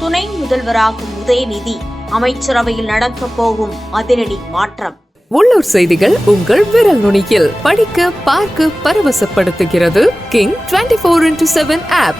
துணை முதல்வராகும் உதயநிதி. அமைச்சரவையில் நடக்கப் போகும் அதிரடி மாற்றம். உள்ளூர் செய்திகள் உங்கள் விரல் நுனியில். படிக்க பார்க்க பரவசப்படுத்துகிறது. King twenty four into seven app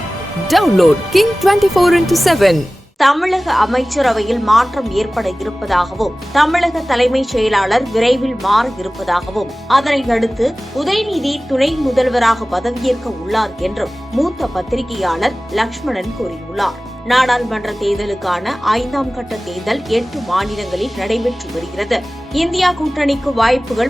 download King twenty four into seven தமிழக அமைச்சரவையில் மாற்றம் ஏற்பட இருப்பதாகவும் தமிழக தலைமைச் செயலாளர் விரைவில் மாற இருப்பதாகவும் அதனை அடுத்து உதயநிதி துணை முதல்வராக பதவியேற்க உள்ளார் என்றும் மூத்த பத்திரிகையாளர் லக்ஷ்மணன் கூறியுள்ளார். நாடாளுமன்ற தேர்தலுக்கான ஐந்தாம் கட்ட தேர்தல் எட்டு மாநிலங்களில் நடைபெற்று வருகிறது. இந்தியா கூட்டணிக்கு வாய்ப்புகள்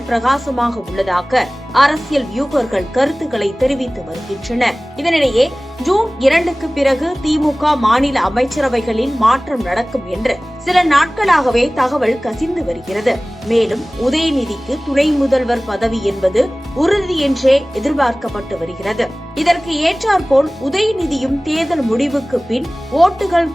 பிரகாசமாக உள்ளதாக அரசியல் வியூகர்கள் கருத்துக்களை தெரிவித்து வருகின்றனர். இதனிடையே ஜூன் இரண்டுக்கு பிறகு திமுக மாநில அமைச்சரவைகளில் மாற்றம் நடக்கும் என்று சில நாட்களாகவே தகவல் கசிந்து வருகிறது. மேலும் உதயநிதிக்கு துணை முதல்வர் பதவி என்பது உறுதி என்றே எதிர்பார்க்கப்பட்டு வருகிறது. இதற்கு ஏற்றாற்போல் உதயநிதியும் தேர்தல் முடிவுக்கு பின் ஓட்டுகள்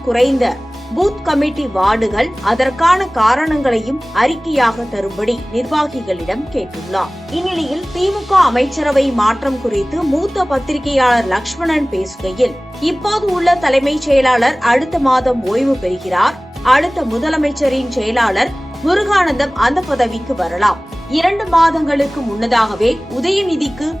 குறைந்த பூத் கமிட்டி வார்டுகள் அதற்கான காரணங்களையும் அறிக்கையாக தரும்படி நிர்வாகிகளிடம் கேட்டுள்ளார். இந்நிலையில் திமுக அமைச்சரவை மாற்றம் குறித்து மூத்த பத்திரிகையாளர் லக்ஷ்மணன் பேசுகையில் இப்போது உள்ள தலைமைச் செயலாளர் அடுத்த மாதம் ஓய்வு பெறுகிறார். அடுத்த முதலமைச்சரின் செயலாளர் முருகானந்தம் அந்த பதவிக்கு வரலாம். இரண்டு மாதங்களுக்கு முன்னதாகவே உதயநிதிக்கு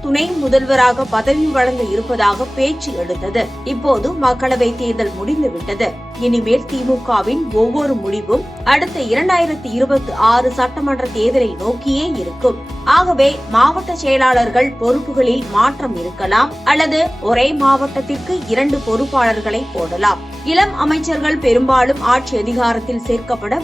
துணை முதல்வராக பதவி வழங்க இருப்பதாக பேச்சு எடுத்தது இப்போது மக்களவை தேர்தல் முடிந்துவிட்டது. இனிமேல் திமுகவின் ஒவ்வொரு முடிவும் அடுத்த இரண்டாயிரத்தி இருபத்தி ஆறு சட்டமன்ற தேர்தலை நோக்கியே இருக்கும். ஆகவே மாவட்ட செயலாளர்கள் பொறுப்புகளில் மாற்றம் இருக்கலாம் அல்லது ஒரே மாவட்டத்திற்கு இரண்டு பொறுப்பாளர்களை போடலாம். இளம் அமைச்சர்கள் பெரும்பாலும் ஆட்சி அதிகாரத்தில் சேர்க்கப்பட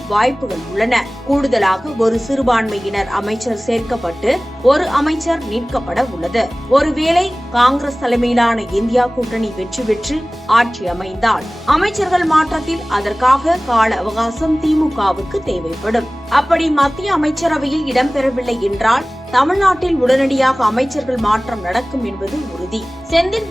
வாய்ப்புகள் உள்ளன. கூடுதலாக ஒரு சிறுபான்மையினர் அமை அமைச்சர் சேர்க்கப்பட்டு ஒரு அமைச்சர் நீக்கப்பட உள்ளது. ஒருவேளை காங்கிரஸ் தலைமையிலான இந்தியா கூட்டணி வெற்றி பெற்று ஆட்சி அமைந்தால் அமைச்சர்கள் மாற்றத்தில் அதற்காக கால அவகாசம் திமுகவுக்கு தேவைப்படும். அப்படி மத்திய அமைச்சரவையில் இடம்பெறவில்லை என்றால் தமிழ்நாட்டில் உடனடியாக அமைச்சர்கள் மாற்றம் நடக்கும் என்பது உறுதி. செந்தில்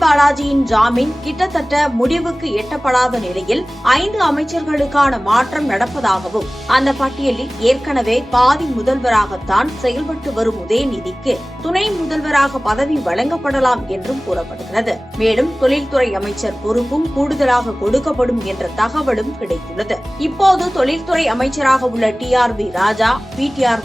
பாலாஜியின் ஜாமீன் கிட்டத்தட்ட முடிவுக்கு எட்டப்படாத நிலையில் ஐந்து அமைச்சர்களுக்கான மாற்றம் நடப்பதாகவும் அந்த பட்டியலில் ஏற்கனவே பாதி முதல்வராகத்தான் செயல்பட்டு வரும் உதயநிதிக்கு துணை முதல்வராக பதவி வழங்கப்படலாம் என்றும் கூறப்படுகிறது. மேலும் தொழில்துறை அமைச்சர் பொறுப்பும் கூடுதலாக கொடுக்கப்படும் என்ற தகவலும் கிடைத்துள்ளது. இப்போது தொழில்துறை அமைச்சராக உள்ள T R B Raja P T R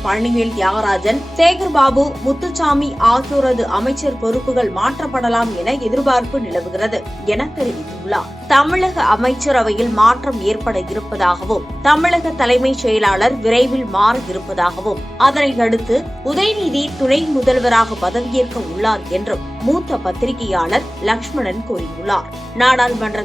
Palanivel Thiagarajan Sekar Babu Muthusamy ஆகியோரது அமைச்சர் பொறுப்புகள் மாற்றப்படலாம் என எதிர்பார்ப்பு நிலவுகிறது என தெரிவித்துள்ளார். தமிழக அமைச்சரவையில் மாற்றம் ஏற்பட இருப்பதாகவும் தமிழக தலைமைச் செயலாளர் விரைவில் மாற இருப்பதாகவும் அதனை அடுத்து உதயநிதி துணை முதல்வராக பதவியேற்க உள்ளார் என்றும் மூத்த பத்திரிகையாளர் லக்ஷ்மணன் கூறியுள்ளார். நாடாளுமன்ற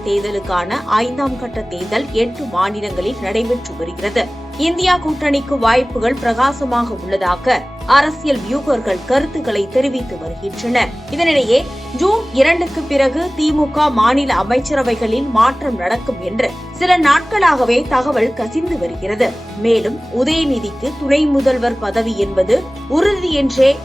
தேர்தலுக்கான ஐந்தாம் கட்ட தேர்தல் எட்டு மாநிலங்களில் நடைபெற்று வருகிறது. இந்தியா கூட்டணிக்கு வாய்ப்புகள் பிரகாசமாக உள்ளதாக அரசியல் வியூகர்கள் கருத்துக்களை தெரிவித்து வருகின்றனர். இதனிடையே ஜூன் இரண்டுக்கு பிறகு திமுக மாநில அமைச்சரவைகளில் மாற்றம் நடக்கும் என்று சில நாட்களாகவே தகவல் கசிந்து வருகிறது. மேலும் உதயநிதிக்கு துணை முதல்வர் பதவி என்பது உறுதி என்றே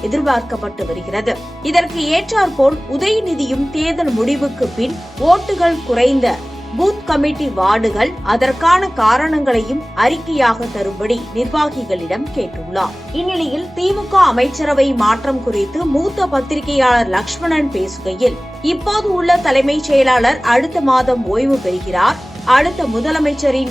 எதிர்பார்க்கப்பட்டு வருகிறது. இதற்கு ஏற்றாற்போல் உதயநிதியும் தேர்தல் முடிவுக்கு பின் ஓட்டுகள் குறைந்த பூத் கமிட்டி வார்டுகள் அதற்கான காரணங்களையும் அறிக்கையாக தரும்படி நிர்வாகிகளிடம் கேட்டுள்ளார். இந்நிலையில் திமுக அமைச்சரவை மாற்றம் குறித்து மூத்த பத்திரிகையாளர் லக்ஷ்மணன் பேசுகையில் இப்போது உள்ள தலைமைச் செயலாளர் அடுத்த மாதம் ஓய்வு பெறுகிறார். அடுத்த முதலமைச்சரின்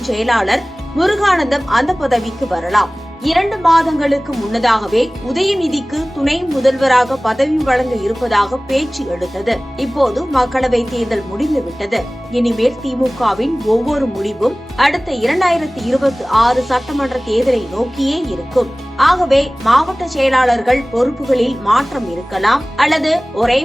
செயலாளர் முருகானந்தம் அந்த பதவிக்கு வரலாம். இரண்டு மாதங்களுக்கு முன்னதாகவே உதயநிதிக்கு துணை முதல்வராக பதவி வழங்க இருப்பதாக பேச்சு எடுத்தது. இப்போது மக்களவை தேர்தல் முடிந்துவிட்டது இனிமேல் திமுகவின் ஒவ்வொரு முடிவும் அடுத்த இரண்டாயிரத்தி இருபத்தி ஆறு சட்டமன்ற தேர்தலை நோக்கியே இருக்கும். ஆகவே மாவட்ட செயலாளர்கள் பொறுப்புகளில் மாற்றம் இருக்கலாம் அல்லது ஒரே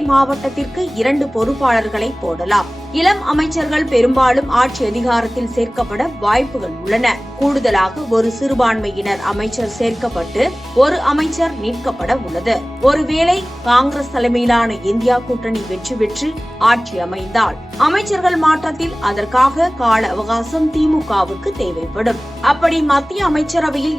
மாவட்டத்திற்கு இரண்டு பொறுப்பாளர்களை போடலாம். இளம் அமைச்சர்கள் பெரும்பாலும் ஆட்சி அதிகாரத்தில் சேர்க்கப்பட வாய்ப்புகள் உள்ளன. கூடுதலாக ஒரு சிறுபான்மையினர் அமைச்சர் சேர்க்கப்பட்டு ஒரு அமைச்சர் நீக்கப்பட உள்ளது. ஒருவேளை காங்கிரஸ் தலைமையிலான இந்தியா கூட்டணி வெற்றி பெற்று ஆட்சி அமைந்தால் அமைச்சர்கள் மாற்றத்தில் அதற்காக கால அவகாசம் திமுகவுக்கு தேவைப்படும். அப்படி மத்திய அமைச்சரவையில்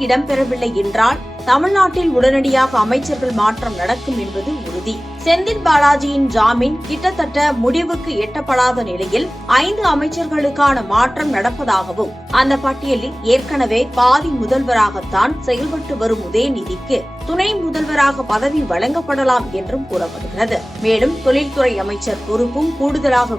இடம்பெறவில்லை என்றால் தமிழ்நாட்டில் உடனடியாக அமைச்சர்கள் மாற்றம் நடக்கும் என்பது உறுதி. செந்தில் பாலாஜியின் ஜாமீன் கிட்டத்தட்ட முடிவுக்கு எட்டப்படாத நிலையில் ஐந்து அமைச்சர்களுக்கான மாற்றம் நடப்பதாகவும் அந்த பட்டியலில் ஏற்கனவே பாதி முதல்வராகத்தான் செயல்பட்டு வரும் உதயநிதிக்கு துணை முதல்வராக பதவி வழங்கப்படலாம் என்றும் கூறப்படுகிறது. மேலும் தொழில்துறை அமைச்சர் பொறுப்பும் கூடுதலாக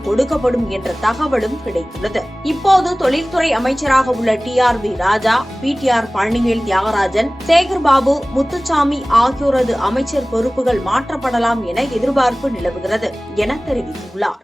கொடுக்கப்படும் என்ற தகவலும் கிடைத்துள்ளது. இப்போது தொழில்துறை அமைச்சராக உள்ள T R V Raja P T R Palanivel Thiagarajan Sekar Babu Muthusamy ஆகியோரது அமைச்சர் பொறுப்புகள் மாற்றப்படலாம் என எதிர்பார்ப்பு நிலவுகிறது என தெரிவித்துள்ளார்.